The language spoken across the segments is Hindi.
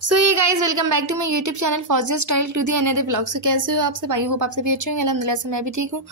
सो ये guys welcome back to my YouTube channel फॉजियो style to the another blog so कैसे हो आप सब? आई होप आप सभी अच्छे होंगे। अलहमदिल्ला से मैं भी ठीक हूँ।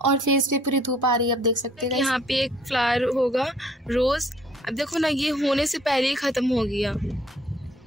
और फेस पे पूरी धूप आ रही है आप देख सकते हैं यहाँ पे एक फ्लावर होगा रोज अब देखो ना ये होने से पहले ही ख़त्म हो गया।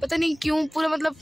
पता नहीं क्यों पूरा मतलब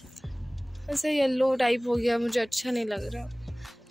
ऐसे येल्लो टाइप हो गया मुझे अच्छा नहीं लग रहा।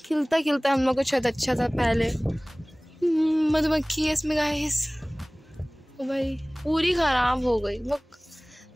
खिलता खिलता हम लोग को छत अच्छा था पहले। हम्म, मधुमक्खी है इसमें गाइस भाई पूरी ख़राब हो गई। वो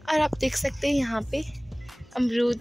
और आप देख सकते हैं यहाँ पे अमरूद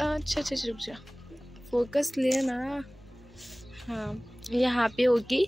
अच्छा अच्छा रुक जा फोकस ले ना हाँ यहाँ पे होगी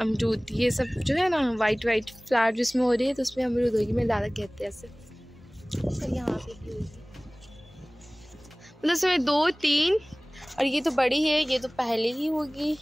अमरूद। ये सब जो है ना वाइट वाइट फ्लावर जिसमें हो रही है तो उसमें अमरूद होगी। मैं ज़्यादा कहते हैं ऐसे। और यहाँ पे भी होगी। मतलब इसमें दो, तीन, और ये तो बड़ी है, ये तो पहले ही होगी।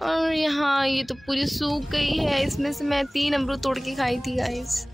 और यहाँ ये तो पूरी सूख गई है। इसमें से मैं तीन अमरूद तोड़ के खाई थी गाइस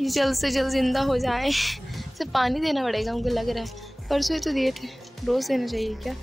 ये जल्द से जल्द ज़िंदा हो जाए। सिर्फ़ पानी देना पड़ेगा मुझे लग रहा है। परसों ही तो दिए थे। रोज़ देना चाहिए क्या?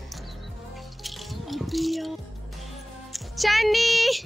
चांदनी!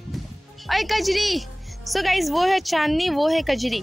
और कजरी! सो गाइज़ वो है चांदनी, वो है कजरी।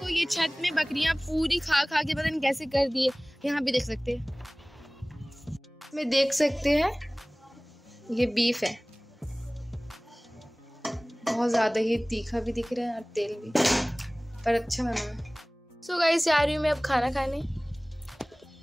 तो ये छत में बकरियाँ पूरी खा खा के पता नहीं कैसे कर दिए। यहाँ भी देख सकते हैं। में देख सकते हैं। ये बीफ है। बहुत ज़्यादा ही तीखा भी दिख रहा है और तेल भी। पर अच्छा बना है। सो गाइस जा रही हूँ मैं अब खाना खाने।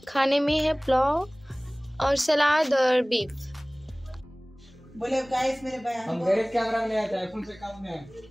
खाने में है पुलाव और सलाद और बीफ बोले गाइस मेरे बयान हम मेरे कैमरा में नहीं आता आईफोन से काम में है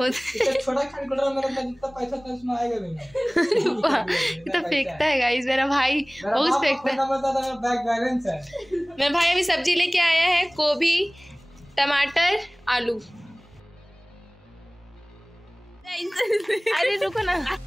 छोटा कैलकुलेटर मेरे जितना पैसा था उसमें आएगा नहीं। ये तो फेंकता है। गाइस मेरा भाई बहुत फेंकता है। था बैंक बैलेंस है। मेरा भाई अभी सब्ज़ी लेके आया है गोभी टमाटर आलू। अरे रुको ना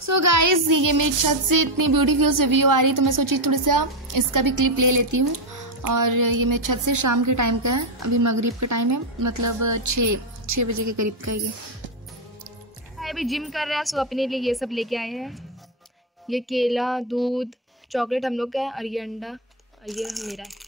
सो गाइज़ ये मेरी छत से इतनी ब्यूटीफुल से व्यू आ रही तो मैं सोची थोड़ा सा इसका भी क्लिप ले लेती हूँ। और ये मेरी छत से शाम के टाइम का है, अभी मगरिब का टाइम है मतलब छः छः बजे के करीब का ये। अभी जिम कर रहा है सो अपने लिए ये सब लेके आए हैं। ये केला, दूध चॉकलेट हम लोग का है, और ये अंडा, और ये मेरा है।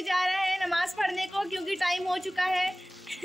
अभी जा रहा है नमाज़ पढ़ने को क्योंकि टाइम हो चुका है।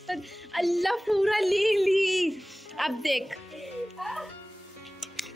तो अल्लाह पूरा ली ली। अब देख।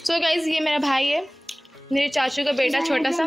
सो so गाइज़ ये मेरा भाई है। मेरे चाचू का बेटा छोटा सा।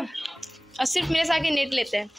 और सिर्फ़ मेरे साथ ही नेट लेते हैं।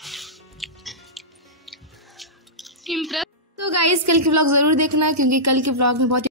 तो गाइज़ कल के ब्लॉग ज़रूर देखना क्योंकि कल के ब्लॉग में बहुत